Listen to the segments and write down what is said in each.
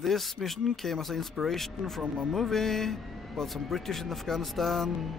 this mission came as an inspiration from a movie about some British in Afghanistan.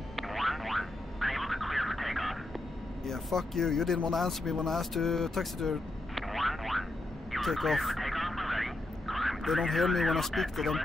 Yeah, fuck you. You didn't want to answer me when I asked to taxi to. Take off. They don't hear me when I speak to them.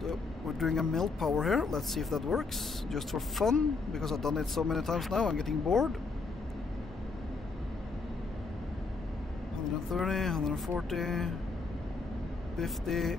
So we're doing a mil power here. Let's see if that works. Just for fun, because I've done it so many times now. I'm getting bored. 140, 50,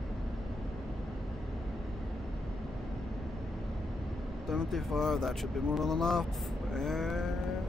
75. That should be more than enough. And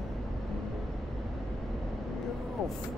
off.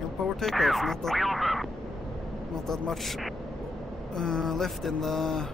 Mil power takeoff. Not that not that much uh, left in the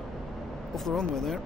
of the runway there.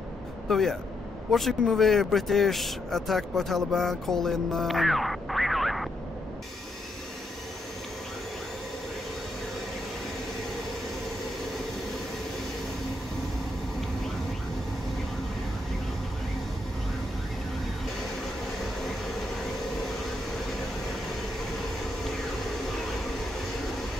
So yeah, watching the movie British attacked by Taliban, call in. Um,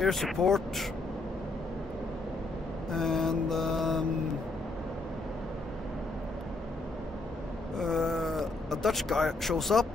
air support, and um, uh, a Dutch guy shows up.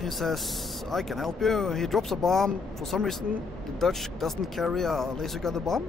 He says, "I can help you." He drops a bomb. For some reason, the Dutch doesn't carry a laser guided bomb.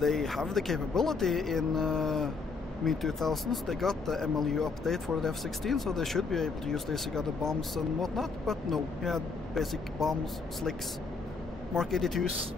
They have the capability in uh, mid 2000s. They got the MLU update for the F-16, so they should be able to use laser guided bombs and whatnot. But no, he had basic bombs, slicks, Mark 82s.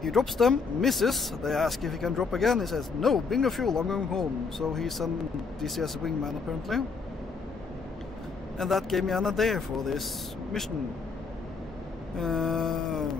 He drops them, misses. They ask if he can drop again. He says, No, bingo fuel, I'm going home. So he's an DCS wingman apparently. And that gave me an idea for this mission. Uh,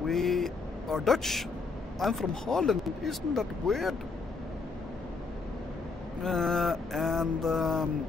we are Dutch. I'm from Holland. Isn't that weird? Uh, and um,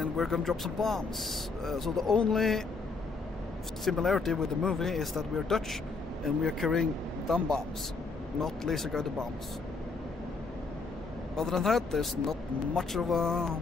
and we're gonna drop some bombs. Uh, so the only similarity with the movie is that we're Dutch and we're carrying dumb bombs, not laser guided bombs. Other than that, there's not much of a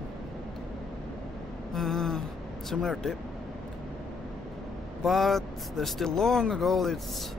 uh, similarity. But there's still long ago. It's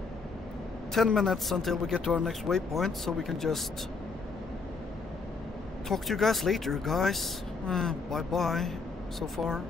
10 minutes until we get to our next waypoint, so we can just talk to you guys later, guys. Uh, bye bye so far.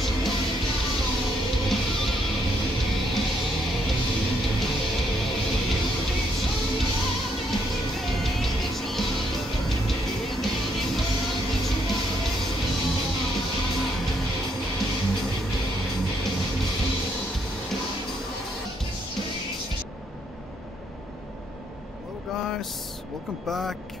Welcome back.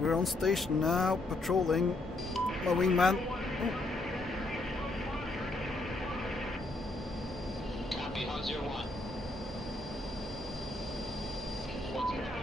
We're on station now, patrolling. My wingman. Oh, Copy, how's your one? What's going on?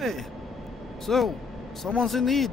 Okay. So, someone's in need.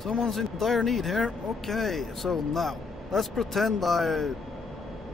Someone's in dire need here. Okay, so now, let's pretend I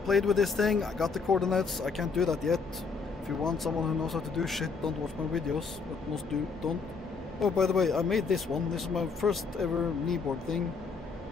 played with this thing. I got the coordinates. I can't do that yet. If you want someone who knows how to do shit, don't watch my videos. But most do, don't. Oh, by the way, I made this one. This is my first ever kneeboard thing.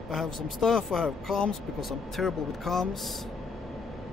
I have some stuff. I have comms because I'm terrible with comms.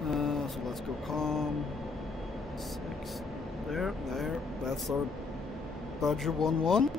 Uh, so let's go com. Six. There, there. That's our Badger 1-1.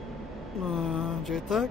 JTAC.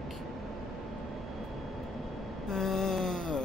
Uh,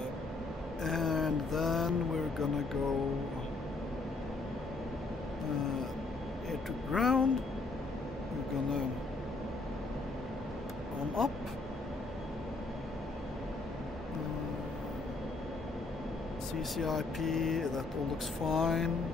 and then we're gonna go uh, air to ground. We're gonna arm up. Uh, CCIP, that all looks fine.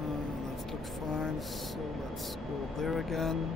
Uh, that looks fine, so let's go there again.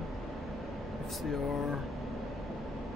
FCR.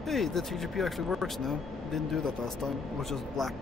Hey, the TGP actually works now. Didn't do that last time. It was just black.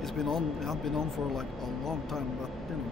It's been on. It had been on for like a long time, but you know.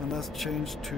And that's changed to.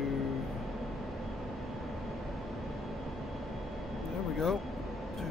There we go. To.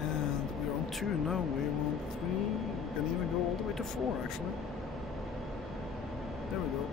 And we're on two now. We want three. We can even go all the way to four, actually. There we go.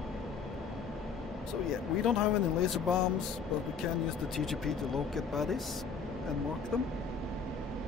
So yeah, we don't have any laser bombs, but we can use the TGP to locate baddies and mark them.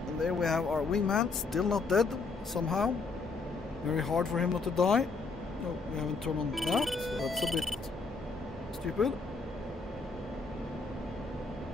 And there we have our wingman, still not dead, somehow. Very hard for him not to die. No, we haven't turned on that, so that's a bit stupid.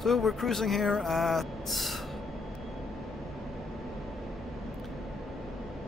So we're cruising here at...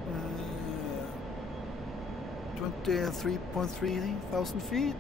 Uh, 23.3 thousand feet.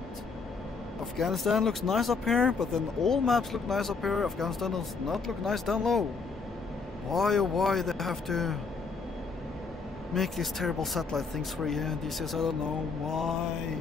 Afghanistan looks nice up here, but then all maps look nice up here. Afghanistan does not look nice down low. Why oh why they have to make these terrible satellite things for you? Is I don't know why.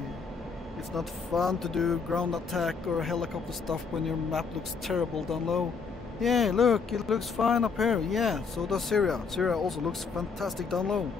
It's not fun to do ground attack or helicopter stuff when your map looks terrible down low. Yeah, look, it looks fine up here. Yeah, so does Syria. Syria also looks fantastic down low.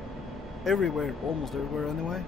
Everywhere, almost everywhere anyway.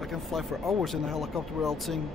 I can fly for hours in a helicopter without seeing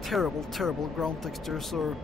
terrible, terrible ground textures or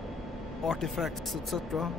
artifacts, etc.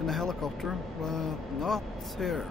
in a helicopter, but not here.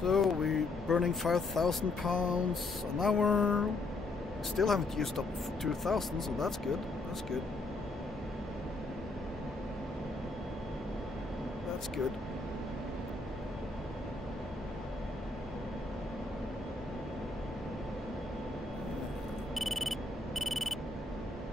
So we're burning 5,000 pounds an hour. Still haven't used up 2,000, so that's good. That's good. That's good.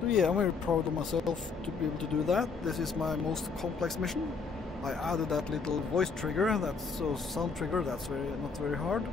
Yeah, I'm very proud of myself to be able to do that. This is my most complex mission. I added that little voice trigger, that's so sound trigger, that's very not very hard.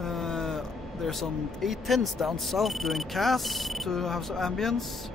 Uh, there's some A-10s down south doing CAS to have some ambience.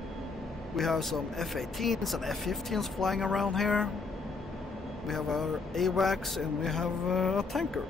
We have some F-18s and F-15s flying around here. We have our AWACS and we have uh, a tanker.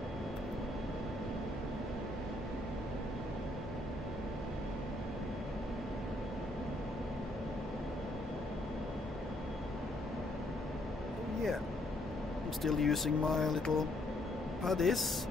yeah, I'm still using my little paddies.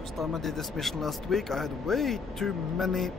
First time I did this mission last week, I had way too many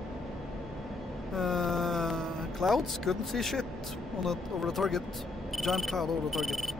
uh, clouds. Couldn't see shit on the, over the target. Giant cloud over the target.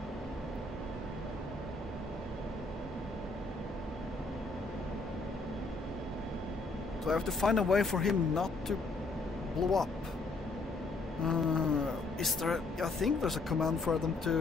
So I have to find a way for him not to blow up. Uh, is there? I think there's a command for them to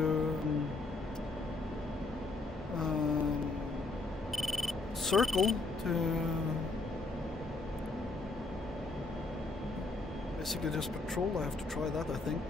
um, um, circle to basically just patrol. I have to try that. I think.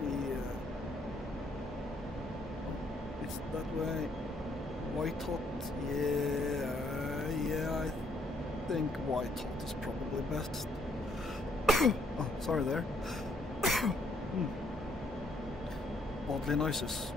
see. Uh, it's that way. White hot. Yeah, yeah. I think white hot is probably best. oh, sorry there. Hmm. So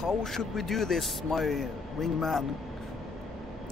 how should we do this, my wingman?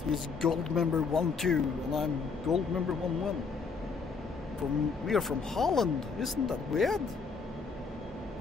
He's Goldmember 1-2 and I'm Goldmember 1-1. From we are from Holland, isn't that weird?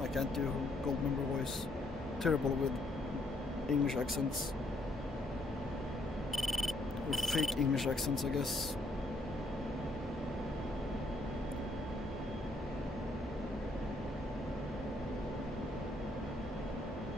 I can't do Goldmember voice. Terrible with English accents. Or fake English accents, I guess.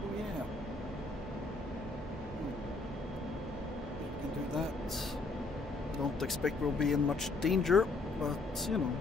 Oh yeah. Hmm. Can do that. Don't expect we'll be in much danger, but you know.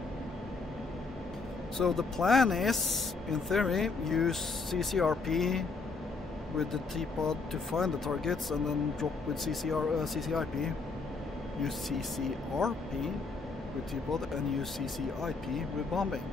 So the plan is, in theory, use CCRP with the T-pod to find the targets and then drop with CCR, uh, CCIP. Use CCRP with T-pod and use CCIP with bombing.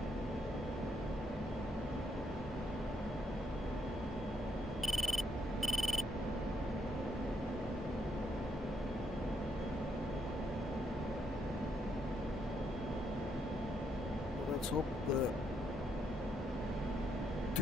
Let's hope the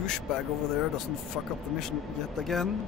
douchebag over there doesn't fuck up the mission yet again.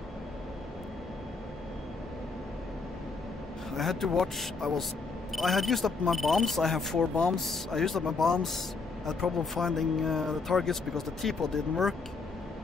I had to watch. I was. I had used up my bombs. I have four bombs. I used up my bombs. I had problem finding uh, the targets because the T-pod didn't work.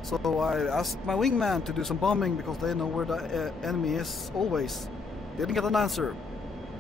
So I asked my wingman to do some bombing because they know where the uh, enemy is always. Didn't get an answer.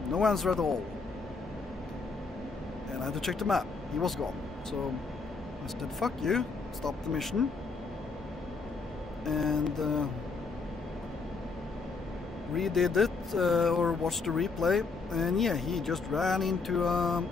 No answer at all. And I had to check the map. He was gone. So I said, fuck you. Stop the mission. And uh, redid it uh, or watched the replay. And yeah, he just ran into a.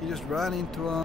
He just ran into a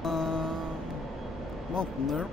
mountain there.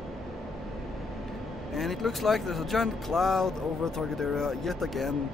And it looks like there's a giant cloud over the target area yet again.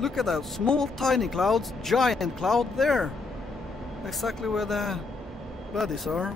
Look at that small tiny clouds, giant cloud there. Exactly where the buddies are.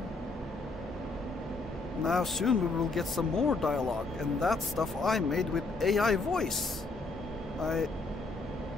Now soon we will get some more dialogue and that stuff I made with AI voice. I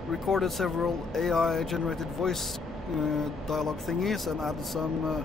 recorded several AI generated voice uh, dialogue thingies and added some uh,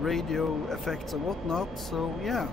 radio effects and whatnot. So yeah,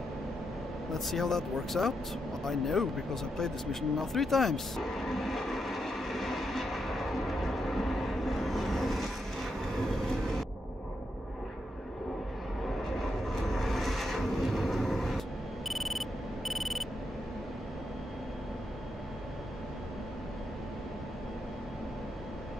let's see how that works out. I know because I played this mission now three times.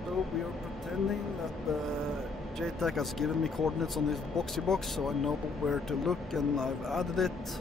So we are pretending that the Has given me coordinates on this boxy box so I know where to look and I've added it.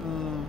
Uh,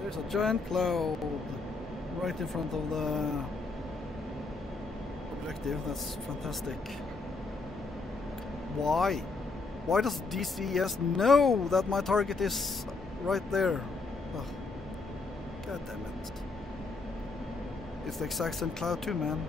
there's a giant cloud right in front of the objective. That's fantastic. Why? Why does DCS know that my target is right there? God damn it. It's the exact same cloud too, man.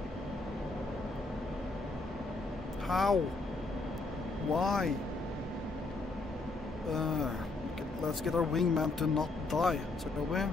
How? Why? Uh, let's get our wingman to not die, shall we? Uh,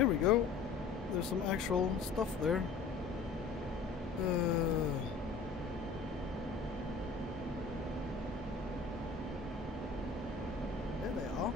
There we go. There's some actual stuff there. Uh, there they are.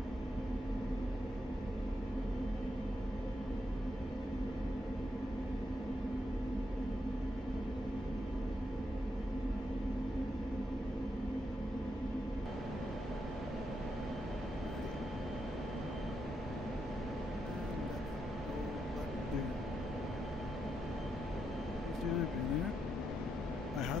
I had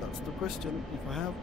that's the question, if I have.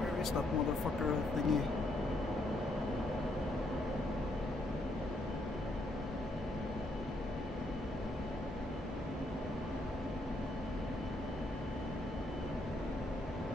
Where is that motherfucker thingy?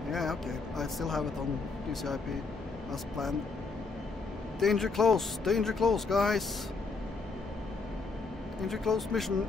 Yeah, okay. I still have it on CCIP as planned. Danger close, danger close, guys. Danger close mission.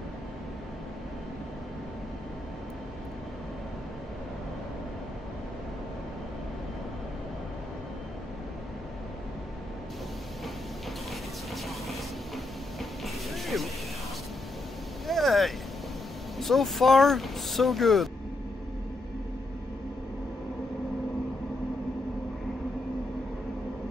Yay! So far, so good.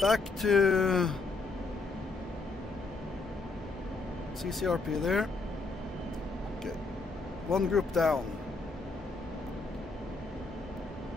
back to CCRP there. Okay, one group down.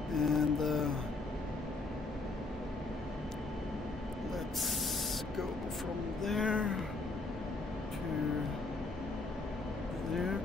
And uh, let's go from there to there.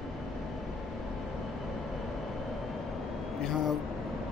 We have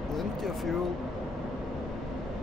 plenty of fuel,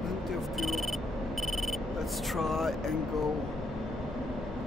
plenty of fuel. Let's try and go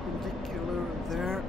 perpendicular there.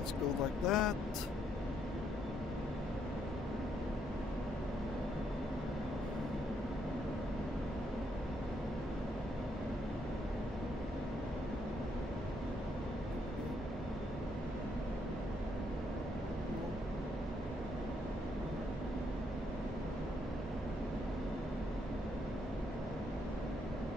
Let's go like that.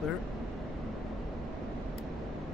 there.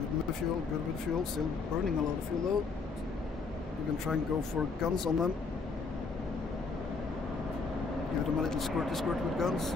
Good with fuel, good with fuel, still burning a lot of fuel though. We can try and go for guns on them. Give them a little squirty squirt with guns.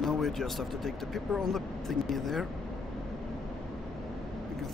Now we just have to take the pepper on the thingy there.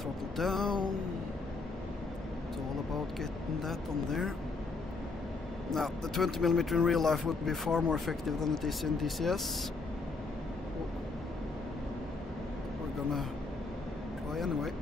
Throttle down. It's all about getting that on there. Now, the 20mm in real life would be far more effective than it is in DCS. We're gonna try anyway.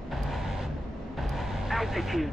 Altitude.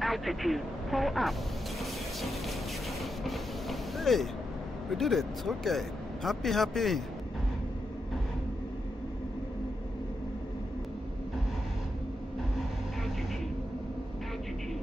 Altitude. Pull up. Hey, we did it. Okay. Happy, happy. Altitude. Altitude.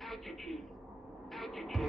Altitude. Altitude.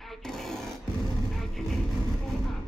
Altitude. Altitude. Pull up.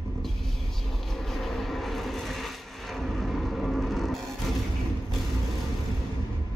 Altitude.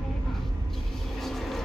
Pull up. Altitude.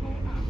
Pull up.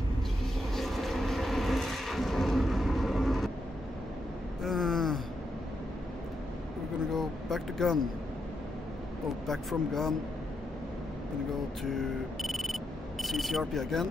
Uh, we're gonna go back to gun. Oh, back from gun. Gonna go to CCRP again.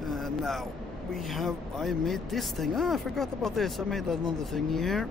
And now we have. I made this thing. Ah, I forgot about this. I made another thing here.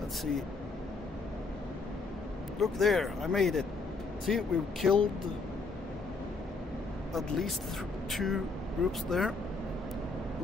Let's see. Look there, I made it. See, we've killed at least two groups there.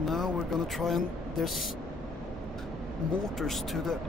Now we're gonna try and there's mortars to the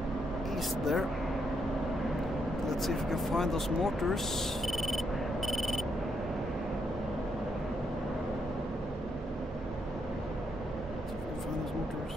east there. Let's see if we can find those mortars. See if we can find those mortars.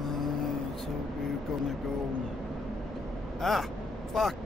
Uh, so we're gonna go. Ah, fuck.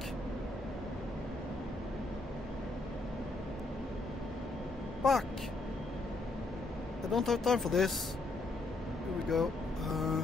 Fuck! I don't have time for this. Here we go. Uh,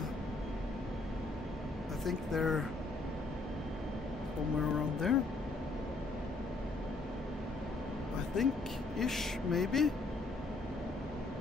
I think they're somewhere around there. I think ish, maybe.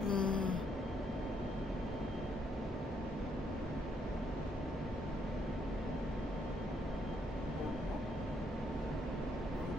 Uh,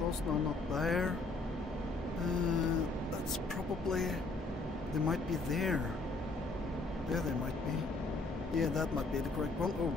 those no, not there. Uh, that's probably. They might be there. There they might be. Yeah, that might be the correct one. Oh.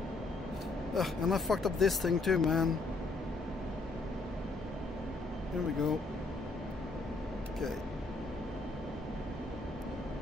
Ah, and I fucked up this thing too, man. Here we go. Okay.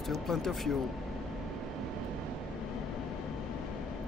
Still plenty of fuel.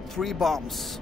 Three bombs.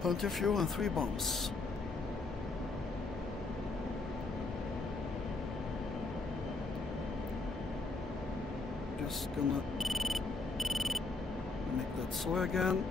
Plenty of fuel and three bombs. Just gonna make that so again.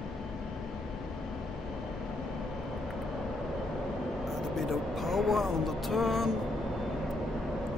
Add a bit of power on the turn.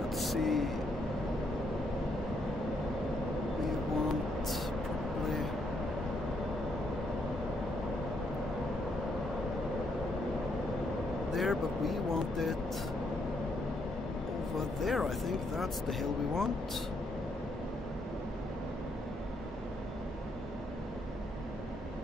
Let's see. We want probably there, but we want it over there. I think that's the hill we want.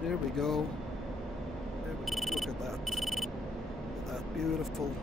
There we go. There we go. Look at that. Look at that beautiful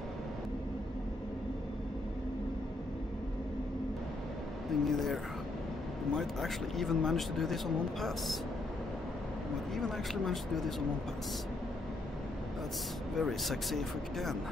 thingy there. We might actually even manage to do this on one pass. We might even actually manage to do this on one pass. That's very sexy if we can.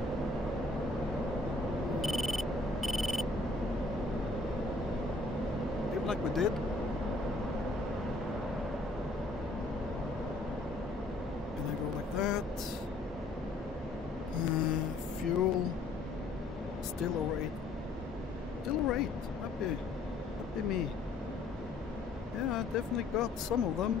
Got some of them.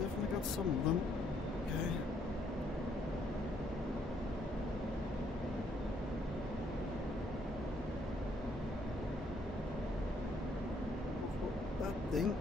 Definitely got some of them. Okay. For That thing.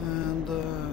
And uh,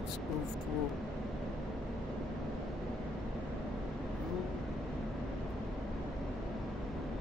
let's move toward.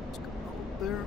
Let's go out there.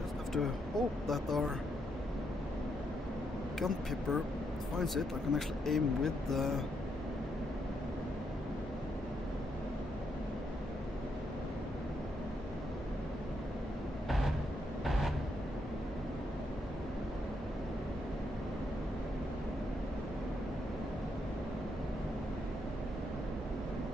Just have to hope that our gun pipper finds it. I can actually aim with the.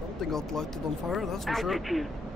Something got lighted on fire, that's for sure. Altitude. Altitude.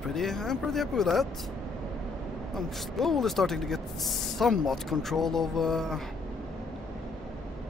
Pretty. I'm pretty happy with that. I'm slowly starting to get somewhat control of uh,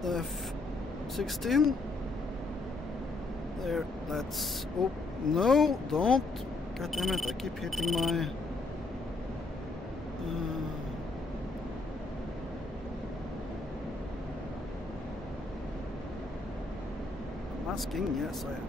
the F-16. There, that's... Oh, no, don't. God damn it, I keep hitting my... Uh, I'm asking, yes I am.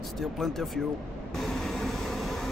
Still plenty of fuel. すごい!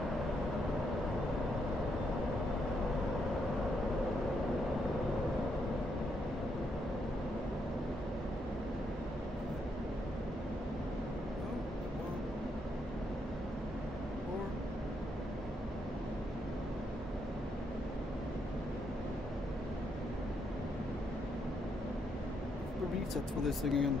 Reset for this thing again.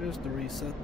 Here's the reset.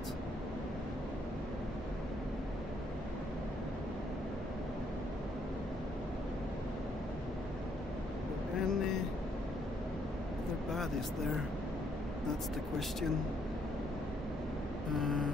Any other baddies there? That's the question. Uh,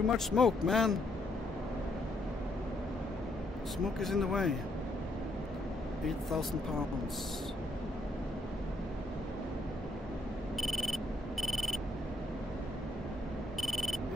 too much smoke, man. Smoke is in the way. 8,000 pounds.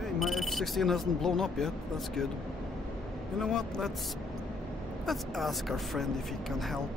Yay, my F-16 hasn't blown up yet. That's good. You know what? Let's let's ask our friend if he can help.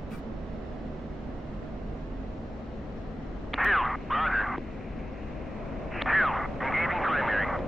Two, roger. Two, engaging primary.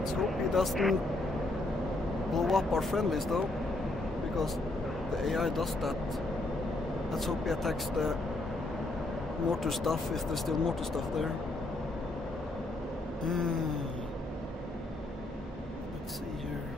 Let's hope he doesn't blow up our friendlies though, because the AI does that. Let's hope he attacks the mortar stuff if there's still mortar stuff there. Hmm. Let's see here.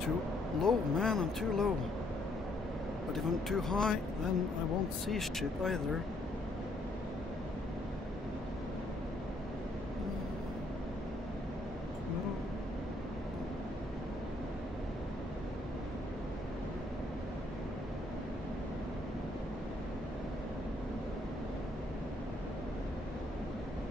Too low, man, I'm too low. But if I'm too high, then I won't see shit either. No.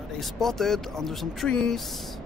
Got a spotted under some trees.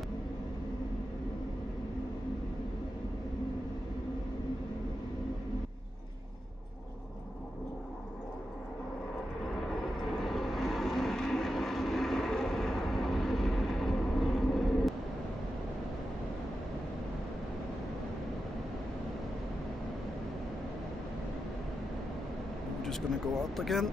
We're just gonna go out again.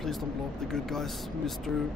Please don't blow the good guys, Mr.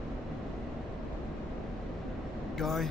Guy.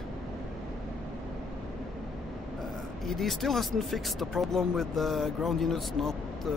Uh, ED still hasn't fixed the problem with the ground units not uh,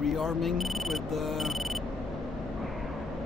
rearming with the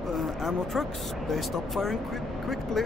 uh, ammo trucks. They stop firing quick quickly.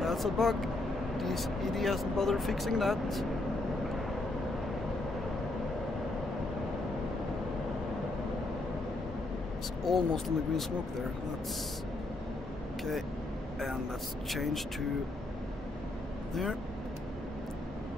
That's a bug. These ED hasn't bothered fixing that. It's almost on the green smoke there. That's okay. And let's change to there.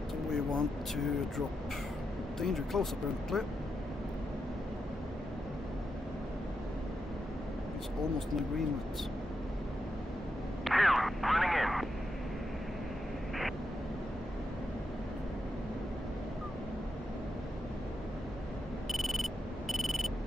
So we want to drop danger close apparently. It's almost on the green with Two, running in.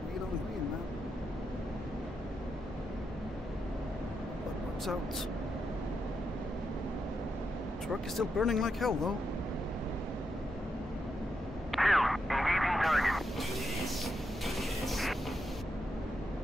Read on green, man. That works out. Truck is still burning like hell, though. Two, engaging target.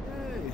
Yay!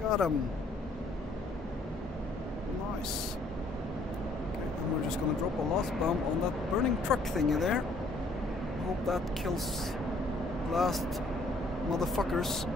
Got him. Nice. Okay, and we're just gonna drop a last bomb on that burning truck thingy there. Hope that kills last motherfuckers.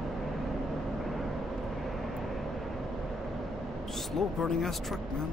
Slow burning ass truck, man.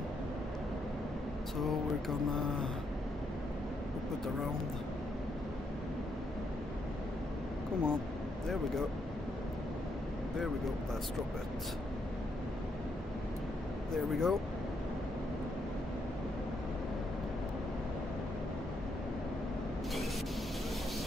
So we're gonna whip it around. Come on, there we go. There we go, let's drop it. There we go.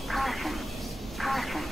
Caution. Caution.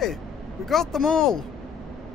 Hey, we got them all.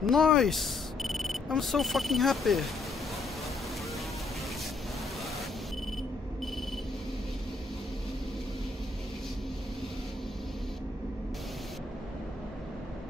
Nice. I'm so fucking happy.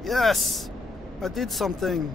Yes, I did something.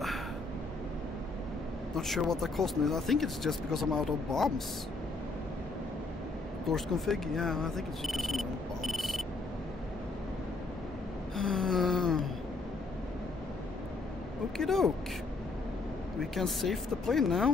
Not sure what that cost me. I think it's just because I'm out of bombs. Stores config? Yeah, I think it's just because I'm out of bombs. can save the plane now.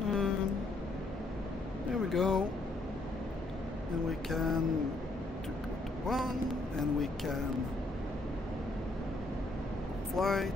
Um, there we go. And we can do one, and we can flight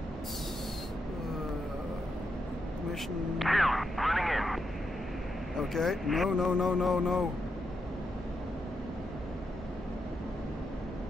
uh, mission. Zero, running in. Okay, no, no, no, no, no.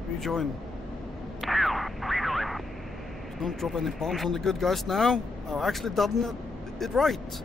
Rejoin. Rejoin. Don't drop any bombs on the good guys now. Oh, actually, doesn't it? It right.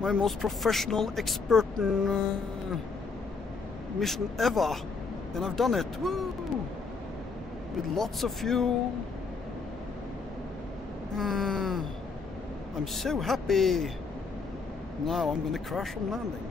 My most professional, expert uh, mission ever. And I've done it. Woo! With lots of fuel. Uh, I'm so happy. Now I'm gonna crash on landing.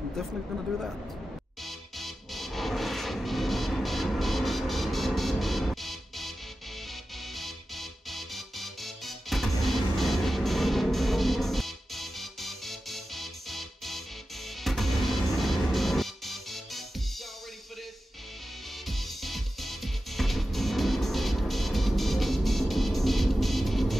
I'm definitely gonna do that.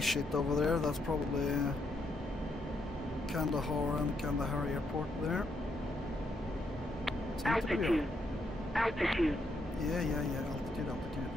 Shit over there, that's probably uh, Kandahar and Kandahar airport there. Seems to be Altitude. Altitude. Yeah, yeah, yeah, altitude, altitude.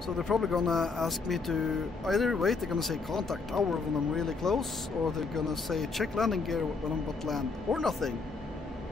So they're probably gonna ask me to either wait, they're gonna say contact tower when I'm really close, or they're gonna say check landing gear when I'm about to land, or nothing.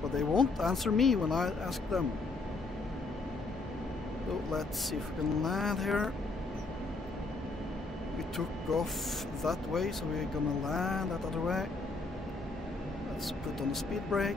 But they won't answer me when I ask them. So let's see if we can land here. Took off that way, so we're gonna land that other way. Let's put on the speed brake.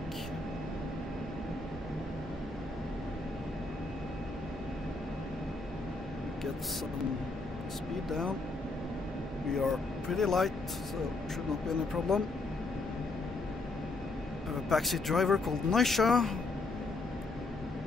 Get some speed down. We are pretty light, so should not be any problem. I have a backseat driver called Naisha,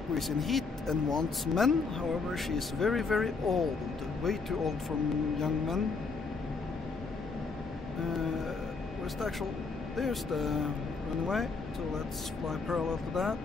who is in heat and wants men. However, she is very, very old, way too old for young men. Uh, where's the actual? There's the runway. So let's fly parallel to that.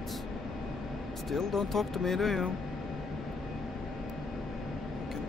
Still, don't talk to me, do you? We can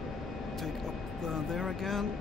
take up the, there again.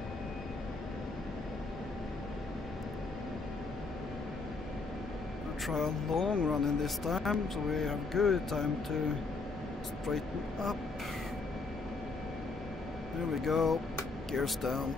I'll try a long run in this time, so we have good time to straighten up. There we go. Gears down.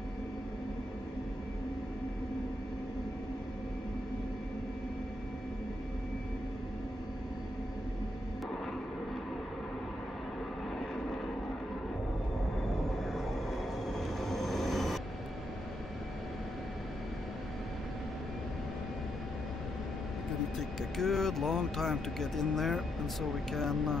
Gonna take a good long time to get in there, and so we can uh,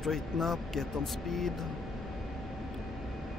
straighten up, get on speed,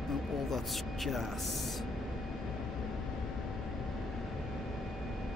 and all that jazz.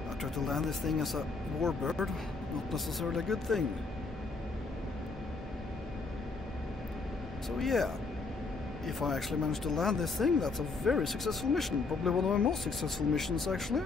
I try to land this thing as a warbird, not necessarily a good thing. So yeah, if I actually manage to land this thing, that's a very successful mission. Probably one of my most successful missions actually.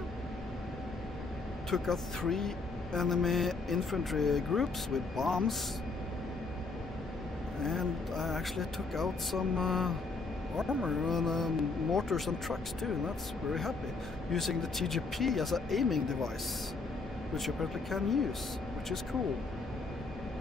Took out three enemy infantry groups with bombs. And I actually took out some uh, armor and um, mortars and trucks too, and that's very happy. Using the TGP as an aiming device, which you apparently can use, which is cool.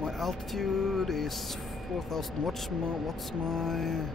My altitude is 4000. What's my, what's my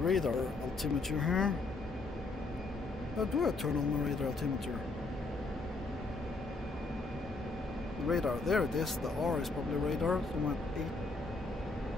radar altimeter here? How do I turn on my radar altimeter? Radar. There it is. The R is probably radar. So I'm at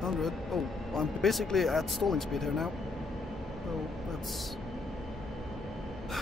800. Oh, I'm basically at stalling speed here now. So that's.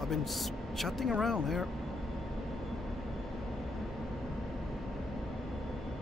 I've been chatting around here.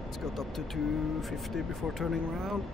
It's got up to 250 before turning around.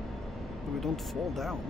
But we don't fall down.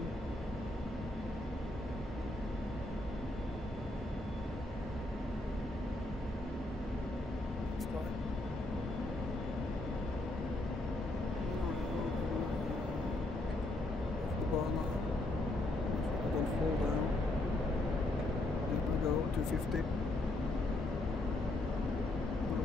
250.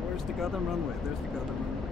Where's the goddamn runway? There's the goddamn runway.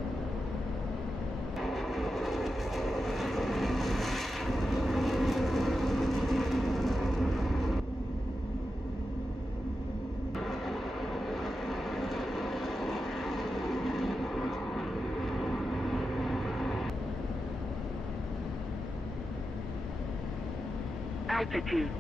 Altitude.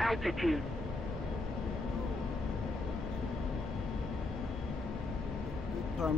Altitude.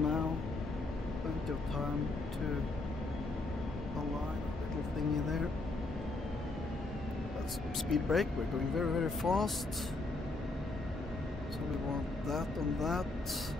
Now. Plenty of time to align a little thingy there. That's speed brake. We're going very, very fast. So we want that on that.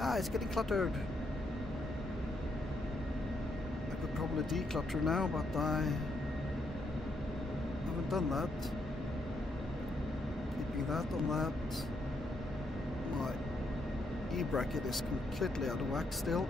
Ah, it's getting cluttered. I could probably declutter now, but I haven't done that. Keeping that on that. My e-bracket is completely out of whack still.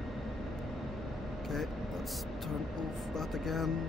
Okay, let's turn off that again.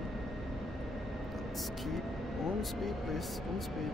Let's keep on speed, please. On speed.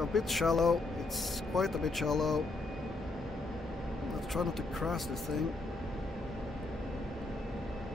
A bit shallow. It's quite a bit shallow. Let's try not to crash this thing.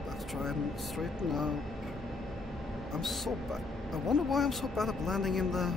Let's try and straighten out. I'm so bad. I wonder why I'm so bad at landing in the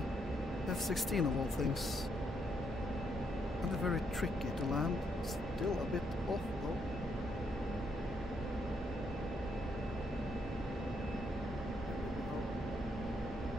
F-16 of all things. And they're very tricky to land. Still a bit off though.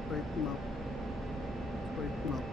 Straighten up. Straighten up.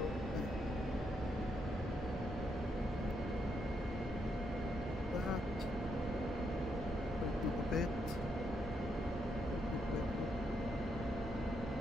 Okay. That. Straighten up a bit.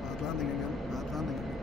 Bad landing again. Bad landing again.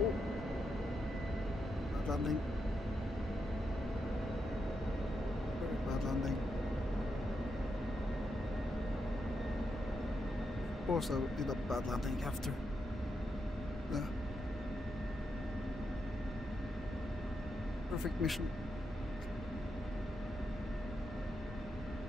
Oh. Bad landing. Very bad landing. Of course I did a bad landing after. Yeah. Perfect mission.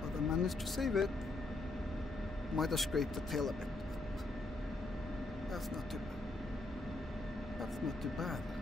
But I managed to save it. Might have scraped the tail a bit, but that's not too bad. That's not too bad.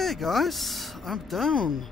Okay, guys, I'm down.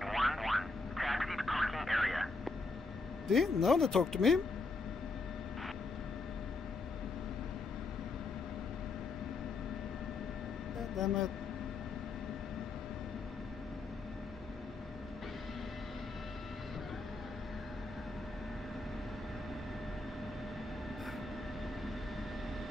One one. Taxi to parking area. See, now they talk to me. God Damn it.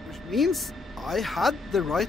Which means I had the right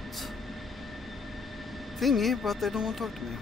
thingy, but they don't want to talk to me.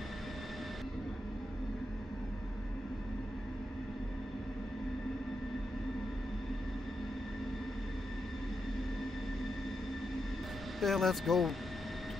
Yeah, let's go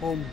home.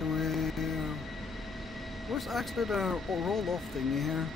We- Where's actually the roll off thingy here?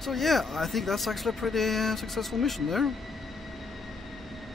So yeah, I think that's actually a pretty uh, successful mission there.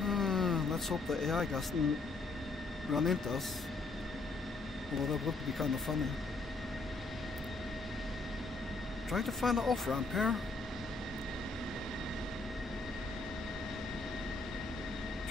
Uh, let's hope the AI doesn't run into us. Although that would be kind of funny. Trying to find an off ramp here.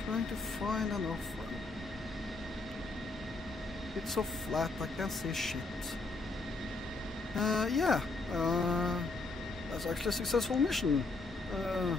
Trying to find an off ramp. It's so flat, I can't see shit. Uh, yeah, uh, that's actually a successful mission. Uh,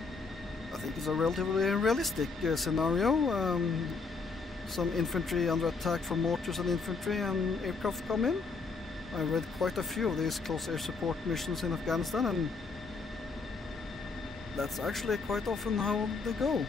I think it's a relatively realistic uh, scenario. Um, some infantry under attack from mortars and infantry and aircraft come in. I read quite a few of these close air support missions in Afghanistan and that's actually quite often how they go.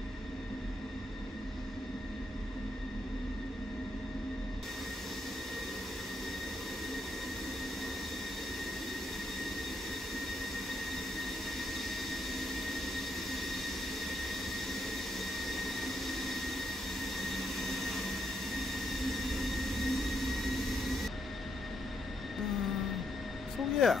Yeah.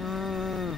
Uh,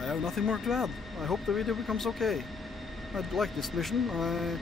I have nothing more to add. I hope the video becomes okay. I like this mission. I,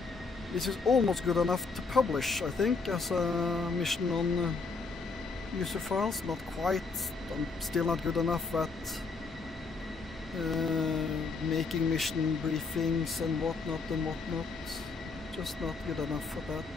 this is almost good enough to publish, I think, as a mission on uh, user files. Not quite. I'm still not good enough at uh, making mission briefings and whatnot and whatnot. Just not good enough for that.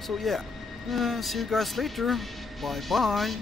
So yeah, uh, see you guys later. Bye bye.